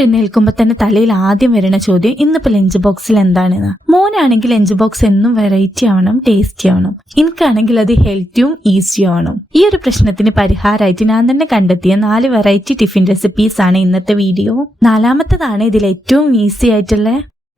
എഴുന്നേൽക്കുമ്പോ തന്നെ തലയിൽ ആദ്യം വരുന്ന ചോദ്യം ഇന്നിപ്പോ ലഞ്ച് ബോക്സിൽ എന്താണെന്ന്. മോനാണെങ്കിൽ ലഞ്ച് ബോക്സ് എന്നും വെറൈറ്റി ആവണം ടേസ്റ്റി ആവണം. എനിക്കാണെങ്കിൽ അത് ഹെൽത്തിയും ഈസിയും ആവണം. ഈ ഒരു പ്രശ്നത്തിന് പരിഹാരമായിട്ട് ഞാൻ തന്നെ കണ്ടെത്തിയ നാല് വെറൈറ്റി ടിഫിൻ റെസിപ്പീസ് ആണ് ഇന്നത്തെ വീഡിയോ നാലാമത്തതാണ് ഇതിൽ ഏറ്റവും ഈസി ആയിട്ടുള്ള.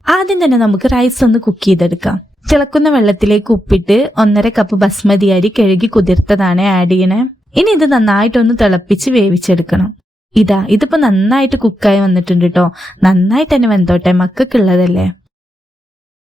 ആദ്യം തന്നെ നമുക്ക് റൈസ് ഒന്ന് കുക്ക് ചെയ്തെടുക്കാം. തിളക്കുന്ന വെള്ളത്തിലേക്ക് ഉപ്പിട്ട് ഒന്നര കപ്പ് ബസ്മതി അരി കഴുകി കുതിർത്തതാണ് ആഡ് ചെയ്യണേ. ഇനി ഇത് നന്നായിട്ടൊന്ന് തിളപ്പിച്ച് വേവിച്ചെടുക്കണം. ഇതാ ഇതിപ്പോ നന്നായിട്ട് കുക്കായി വന്നിട്ടുണ്ട് കേട്ടോ നന്നായിട്ട് തന്നെ വെന്തോട്ടെ മക്കൾക്കുള്ളതല്ലേ?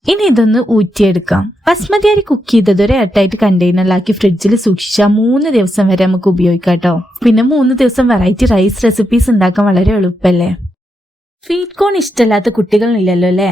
ഇനി ഇതൊന്ന് ഊറ്റിയെടുക്കാം. ബസ്മതി അരി കുക്ക് ചെയ്തത് ഒരു എയർടൈറ്റ് കണ്ടെയ്നറിലാക്കി ഫ്രിഡ്ജിൽ സൂക്ഷിച്ചാൽ മൂന്ന് ദിവസം വരെ നമുക്ക് ഉപയോഗിക്കാം കേട്ടോ പിന്നെ മൂന്ന് ദിവസം വെറൈറ്റി റൈസ് റെസിപ്പീസ് ഉണ്ടാക്കാൻ വളരെ എളുപ്പമല്ലേ സ്വീറ്റ് കോൺ ഇഷ്ടമല്ലാത്ത കുട്ടികളില്ലല്ലോ അല്ലേ?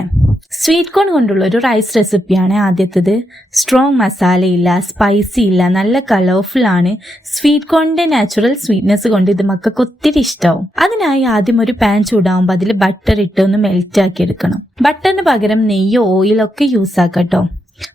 സ്വീറ്റ് കോൺ കൊണ്ടുള്ള ഒരു റൈസ് റെസിപ്പിയാണ് ആദ്യത്തേത്. സ്ട്രോങ് മസാലയില്ല സ്പൈസി ഇല്ല നല്ല കളർഫുൾ ആണ്. സ്വീറ്റ് കോണിന്റെ നാച്ചുറൽ സ്വീറ്റ്നെസ് കൊണ്ട് ഇത് മക്കൾക്ക് ഒത്തിരി ഇഷ്ടമാവും അതിനായി ആദ്യം ഒരു പാൻ ചൂടാവുമ്പോൾ അതിൽ ബട്ടർ ഇട്ട് ഒന്ന് മെൽറ്റ് ആക്കി എടുക്കണം. ബട്ടറിന് പകരം നെയ്യോ ഓയിലോ ഒക്കെ യൂസ് ആക്കട്ടോ.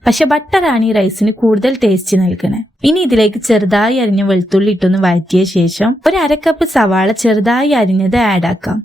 പക്ഷെ ബട്ടറാണ് ഈ റൈസിന് കൂടുതൽ ടേസ്റ്റ് നൽകണേ. ഇനി ഇതിലേക്ക് ചെറുതായി അരിഞ്ഞ വെളുത്തുള്ളി ഇട്ടൊന്ന് വഴറ്റിയ ശേഷം ഒരു അര കപ്പ് സവാള ചെറുതായി അരിഞ്ഞത് ആഡ് ആക്കാം.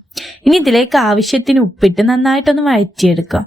ഇനി ഇതിലേക്ക് ആവശ്യത്തിന് ഉപ്പിട്ട് നന്നായിട്ടൊന്ന് വഴറ്റിയെടുക്കാം.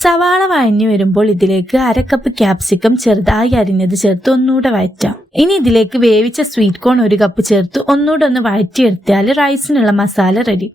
സവാള വഴഞ്ഞു വരുമ്പോൾ ഇതിലേക്ക് അരക്കപ്പ് ക്യാപ്സിക്കം ചെറുതായി അരിഞ്ഞത് ചേർത്ത് ഒന്നുകൂടെ വഴറ്റാം. ഇനി ഇതിലേക്ക് വേവിച്ച സ്വീറ്റ് കോൺ ഒരു കപ്പ് ചേർത്ത് ഒന്നുകൂടെ ഒന്ന് വഴറ്റിയെടുത്താൽ റൈസിനുള്ള മസാല റെഡി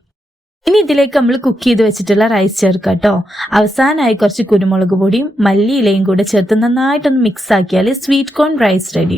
ഇനി ഇതിലേക്ക് നമ്മൾ കുക്ക് ചെയ്ത് വെച്ചിട്ടുള്ള റൈസ് ചേർക്കാം കേട്ടോ അവസാനമായി കുറച്ച് കുരുമുളക് പൊടിയും മല്ലിയിലയും കൂടെ ചേർത്ത് നന്നായിട്ടൊന്ന് മിക്സ് ആക്കിയാൽ sweet corn rice ready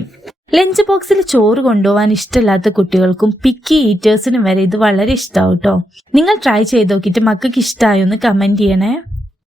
lunch ബോക്സിൽ ചോറ് കൊണ്ടുപോകാൻ ഇഷ്ടമില്ലാത്ത കുട്ടികൾക്കും പിക്കി ഈറ്റേഴ്സിനും വരെ ഇത് വളരെ ഇഷ്ടമാവും കേട്ടോ നിങ്ങൾ ട്രൈ ചെയ്ത് നോക്കിയിട്ട് മക്കൾക്ക് ഇഷ്ടമായോ എന്ന് കമന്റ് ചെയ്യണേ.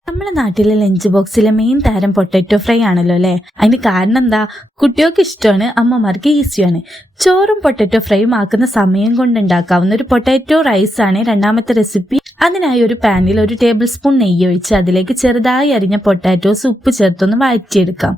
നമ്മുടെ നാട്ടിലെ ലഞ്ച് ബോക്സിലെ മെയിൻ താരം പൊട്ടറ്റോ ഫ്രൈ ആണല്ലോ അല്ലേ? അതിന് കാരണം എന്താ? കുട്ടികൾക്ക് ഇഷ്ടമാണ് അമ്മമാർക്ക് ഈസിയാണ്. ചോറും പൊട്ടറ്റോ ഫ്രൈയും ആക്കുന്ന സമയം കൊണ്ട് ഉണ്ടാക്കാവുന്ന ഒരു പൊട്ടാറ്റോ റൈസ് ആണ് രണ്ടാമത്തെ റെസിപ്പി അതിനായി ഒരു പാനിൽ ഒരു ടേബിൾ സ്പൂൺ നെയ്യ് ഒഴിച്ച് അതിലേക്ക് ചെറുതായി അരിഞ്ഞ പൊട്ടാറ്റോസ് ഉപ്പ് ചേർത്തൊന്ന് വഴറ്റിയെടുക്കാം.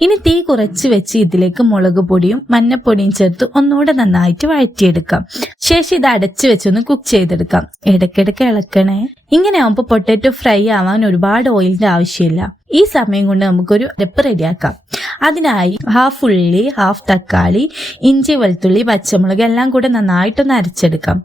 ഇനി തീ കുറച്ച് വെച്ച് ഇതിലേക്ക് മുളക് പൊടിയും മഞ്ഞപ്പൊടിയും ചേർത്ത് ഒന്നുകൂടെ നന്നായിട്ട് വഴറ്റിയെടുക്കാം. ശേഷം ഇത് അടച്ചു വെച്ചൊന്ന് കുക്ക് ചെയ്തെടുക്കാം. ഇടയ്ക്കിടയ്ക്ക് ഇളക്കണേ. ഇങ്ങനെ ആവുമ്പോ പൊട്ടറ്റോ ഫ്രൈ ആവാൻ ഒരുപാട് ഓയിലിന്റെ ആവശ്യമില്ല. ഈ സമയം കൊണ്ട് നമുക്കൊരു അരപ്പ് റെഡിയാക്കാം. അതിനായി ഹാഫ് ഉള്ളി ഹാഫ് തക്കാളി ഇഞ്ചി വെളുത്തുള്ളി പച്ചമുളക് എല്ലാം കൂടെ നന്നായിട്ടൊന്ന് അരച്ചെടുക്കാം.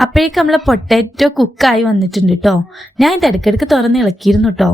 അപ്പോഴേക്കും നമ്മളെ പൊട്ടാറ്റോ കുക്കായി വന്നിട്ടുണ്ട് കേട്ടോ ഞാൻ ഇത് ഇടയ്ക്കിടയ്ക്ക് തുറന്ന് ഇളക്കിയിരുന്നു കേട്ടോ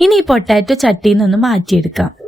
ഇനി ഈ പൊട്ടാറ്റോ ചട്ടിയിൽ നിന്നൊന്ന് മാറ്റിയെടുക്കാം.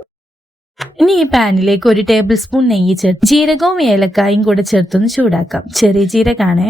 ഇനി ഈ പാനിലേക്ക് ഒരു ടേബിൾ സ്പൂൺ നെയ്യ് ചേർത്ത് ജീരകവും ഏലക്കായും കൂടെ ചേർത്തൊന്ന് ചൂടാക്കാം. ചെറിയ ജീരകാണേ.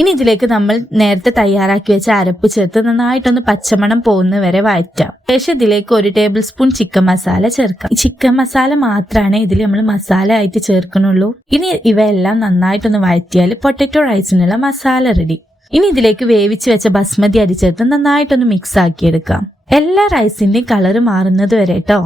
ഇനി ഇതിലേക്ക് നമ്മൾ നേരത്തെ തയ്യാറാക്കി വെച്ച അരപ്പ് ചേർത്ത് നന്നായിട്ടൊന്ന് പച്ചമണം പോകുന്ന വരെ വഴറ്റാം. ശേഷം ഇതിലേക്ക് ഒരു ടേബിൾ സ്പൂൺ ചിക്കൻ മസാല ചേർക്കാം. ചിക്കൻ മസാല മാത്രമാണ് ഇതിൽ നമ്മൾ മസാല ആയിട്ട് ചേർക്കണുള്ളൂ. ഇനി ഇവയെല്ലാം നന്നായിട്ടൊന്ന് വഴറ്റിയാൽ പൊട്ടറ്റോ റൈസിനുള്ള മസാല റെഡി. ഇനി ഇതിലേക്ക് വേവിച്ച് വെച്ച ബസ്മതി അരി ചേർത്ത് നന്നായിട്ടൊന്ന് മിക്സ് ആക്കിയെടുക്കാം. എല്ലാ റൈസിന്റെയും കളർ മാറുന്നത് വരെ കേട്ടോ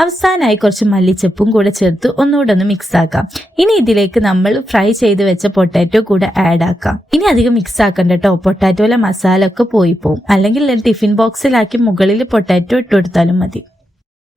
അവസാനമായി കുറച്ച് മല്ലിച്ചപ്പും കൂടെ ചേർത്ത് ഒന്നുകൂടെ ഒന്ന് മിക്സ് ആക്കാം. ഇനി ഇതിലേക്ക് നമ്മൾ ഫ്രൈ ചെയ്ത് വെച്ച പൊട്ടാറ്റോ കൂടെ ആഡ് ആക്കാം. ഇനി അധികം മിക്സ് ആക്കണ്ട കേട്ടോ പൊട്ടാറ്റോയിലെ മസാല ഒക്കെ പോയി പോവും. അല്ലെങ്കിൽ ടിഫിൻ ബോക്സിലാക്കി മുകളിൽ പൊട്ടാറ്റോ ഇട്ട് കൊടുത്താലും മതി.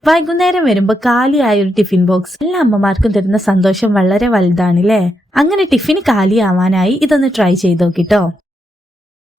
വൈകുന്നേരം വരുമ്പോൾ കാലിയായ ഒരു ടിഫിൻ ബോക്സ് എല്ലാ അമ്മമാർക്കും തരുന്ന സന്തോഷം വളരെ വലുതാണ് അല്ലേ അങ്ങനെ ടിഫിൻ കാലിയാവാനായി ഇതൊന്ന് ട്രൈ ചെയ്ത് നോക്കിട്ടോ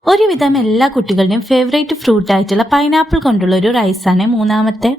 ഒരുവിധം എല്ലാ കുട്ടികളുടെയും ഫേവറേറ്റ് ഫ്രൂട്ട് ആയിട്ടുള്ള പൈനാപ്പിൾ കൊണ്ടുള്ള ഒരു റൈസാണ് മൂന്നാമത്തെ.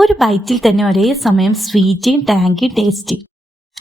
ഒരു ബൈറ്റിൽ തന്നെ ഒരേ സമയം സ്വീറ്റും ടാങ്കി ടേസ്റ്റി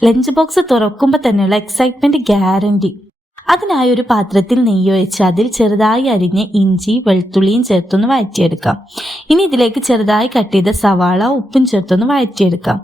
ലഞ്ച് ബോക്സ് തുറക്കുമ്പോൾ തന്നെയുള്ള എക്സൈറ്റ്മെന്റ് ഗ്യാരണ്ടി അതിനായി ഒരു പാത്രത്തിൽ നെയ്യ് ഒഴിച്ച് അതിൽ ചെറുതായി അരിഞ്ഞ് ഇഞ്ചി വെളുത്തുള്ളിയും ചേർത്തൊന്ന് വഴറ്റിയെടുക്കാം. ഇനി ഇതിലേക്ക് ചെറുതായി കട്ട് ചെയ്ത സവാള ഉപ്പും ചേർത്തൊന്ന് വഴറ്റിയെടുക്കാം.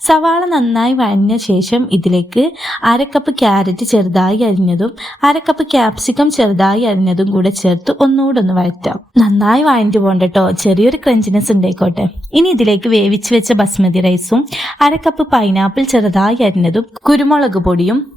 സവാള നന്നായി വഴഞ്ഞ ശേഷം ഇതിലേക്ക് അരക്കപ്പ് ക്യാരറ്റ് ചെറുതായി അരിഞ്ഞതും അരക്കപ്പ് ക്യാപ്സിക്കം ചെറുതായി അരിഞ്ഞതും കൂടെ ചേർത്ത് ഒന്നുകൂടെ ഒന്ന് വഴറ്റാം. നന്നായി വഴഞ്ഞു പോകണ്ടട്ടോ ചെറിയൊരു ക്രഞ്ചിനെസ് ഉണ്ടായിക്കോട്ടെ. ഇനി ഇതിലേക്ക് വേവിച്ച് വെച്ച ബസ്മതി റൈസും അരക്കപ്പ് പൈനാപ്പിൾ ചെറുതായി അരിഞ്ഞതും കുരുമുളക് പൊടിയും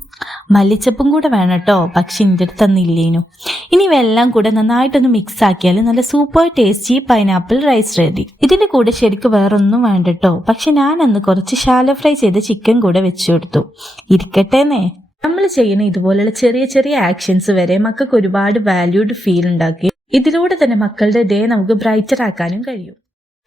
മല്ലിച്ചപ്പും കൂടെ വേണം കേട്ടോ പക്ഷെ എന്റെ അടുത്ത് തന്നില്ലേനു. ഇനി ഇവയെല്ലാം കൂടെ നന്നായിട്ടൊന്ന് മിക്സ് ആക്കിയാൽ നല്ല super tasty pineapple rice ready ഇതിന്റെ കൂടെ ശരിക്കും വേറൊന്നും വേണ്ട കേട്ടോ പക്ഷെ ഞാൻ അന്ന് കുറച്ച് ശാല ഫ്രൈ ചെയ്ത ചിക്കൻ കൂടെ വെച്ചു കൊടുത്തു. ഇരിക്കട്ടേന്നേ. നമ്മൾ ചെയ്യുന്ന ഇതുപോലുള്ള ചെറിയ ചെറിയ ആക്ഷൻസ് വരെ മക്കൾക്ക് ഒരുപാട് വാല്യൂഡ് ഫീൽ ഉണ്ടാക്കി. ഇതിലൂടെ തന്നെ മക്കളുടെ ഡേ നമുക്ക് ബ്രൈറ്റർ ആക്കാനും കഴിയും.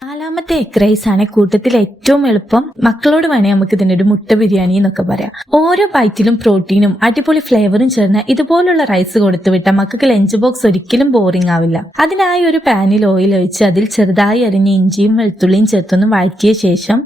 നാലാമത്തെ എഗ് റൈസ് ആണ് കൂട്ടത്തിൽ ഏറ്റവും എളുപ്പം. മക്കളോട് വേണേ നമുക്ക് ഇതിന്റെ ഒരു മുട്ട ബിരിയാണി എന്നൊക്കെ പറയാം. ഓരോ ബൈറ്റിലും പ്രോട്ടീനും അടിപൊളി ഫ്ലേവറും ചേർന്ന ഇതുപോലുള്ള റൈസ് കൊടുത്തു വിട്ടാൽ മക്കൾക്ക് ലഞ്ച് ബോക്സ് ഒരിക്കലും ബോറിംഗ് ആവില്ല. അതിനായി ഒരു പാനിൽ ഓയിൽ ഒഴിച്ച് അതിൽ ചെറുതായി അരിഞ്ഞ ഇഞ്ചിയും വെളുത്തുള്ളിയും ചേർത്തൊന്ന് വഴറ്റിയ ശേഷം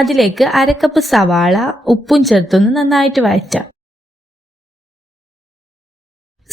അതിലേക്ക് അരക്കപ്പ് സവാള ഉപ്പും ചേർത്തൊന്ന് നന്നായിട്ട് വഴറ്റാം.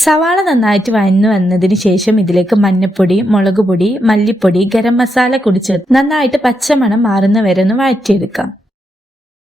സവാള നന്നായിട്ട് വഴന്നു വന്നതിന് ശേഷം ഇതിലേക്ക് മഞ്ഞപ്പൊടി മുളക് പൊടി മല്ലിപ്പൊടി ഗരം മസാല കുടിച്ച് നന്നായിട്ട് പച്ചമണം മാറുന്ന വരെ ഒന്ന് വഴറ്റിയെടുക്കാം.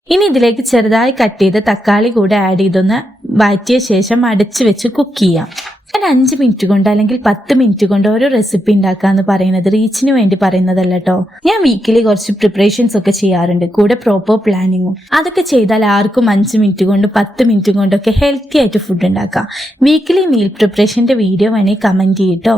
ഇനി ഇതിലേക്ക് ചെറുതായി കട്ട് ചെയ്ത തക്കാളി കൂടെ ആഡ് ചെയ്തൊന്ന് വഴറ്റിയ ശേഷം അടച്ചു വെച്ച് കുക്ക് ചെയ്യാം. ഞാൻ അഞ്ച് മിനിറ്റ് കൊണ്ട് അല്ലെങ്കിൽ പത്ത് മിനിറ്റ് കൊണ്ട് ഓരോ റെസിപ്പി ഉണ്ടാക്കാന്ന് പറയുന്നത് റീച്ചിന് വേണ്ടി പറയുന്നതല്ല കേട്ടോ ഞാൻ വീക്കിലി കുറച്ച് പ്രിപ്പറേഷൻസ് ഒക്കെ ചെയ്യാറുണ്ട്. കൂടെ പ്രോപ്പർ പ്ലാനിങ്ങും അതൊക്കെ ചെയ്താൽ ആർക്കും അഞ്ച് മിനിറ്റ് കൊണ്ട് പത്ത് മിനിറ്റ് കൊണ്ടൊക്കെ ഹെൽത്തി ആയിട്ട് ഫുഡ് ഉണ്ടാക്കാം. വീക്കിലി മീൽ പ്രിപ്പറേഷന്റെ വീഡിയോ വേണേൽ കമന്റ് ചെയ്യട്ടോ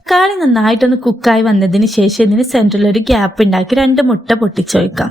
തക്കാളി നന്നായിട്ടൊന്ന് കുക്കായി വന്നതിന് ശേഷം ഇതിന് സെന്ററിൽ ഒരു ഗ്യാപ്പ് ഉണ്ടാക്കി രണ്ട് മുട്ട പൊട്ടിച്ചൊഴിക്കാം.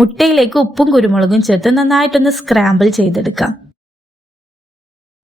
മുട്ടയിലേക്ക് ഉപ്പും കുരുമുളകും ചേർത്ത് നന്നായിട്ടൊന്ന് സ്ക്രാമ്പിൾ ചെയ്തെടുക്കാം.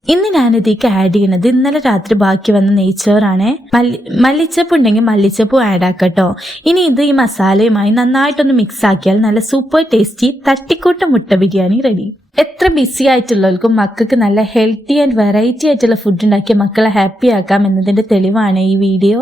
ഇന്ന് ഞാനിതേക്ക് ആഡ് ചെയ്യണത് ഇന്നലെ രാത്രി ബാക്കി വന്ന നെയ്ച്ചോറാണ് മല്ലി മല്ലിച്ചപ്പ് ഉണ്ടെങ്കിൽ മല്ലിച്ചപ്പും ആഡ് ആക്കട്ടോ. ഇനി ഇത് ഈ മസാലയുമായി നന്നായിട്ടൊന്ന് മിക്സ് ആക്കിയാൽ നല്ല സൂപ്പർ ടേസ്റ്റി തട്ടിക്കൂട്ട മുട്ട ബിരിയാണി റെഡി എത്ര ബിസി ആയിട്ടുള്ളവർക്കും മക്കൾക്ക് നല്ല ഹെൽത്തി ആൻഡ് വെറൈറ്റി ആയിട്ടുള്ള ഫുഡ് ഉണ്ടാക്കി മക്കളെ ഹാപ്പി ആക്കാം എന്നതിന്റെ തെളിവാണ് ഈ വീഡിയോ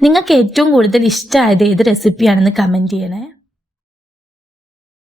നിങ്ങൾക്ക് ഏറ്റവും കൂടുതൽ ഇഷ്ടമായത് ഏത് റെസിപ്പിയാണെന്ന് കമന്റ് ചെയ്യണേ.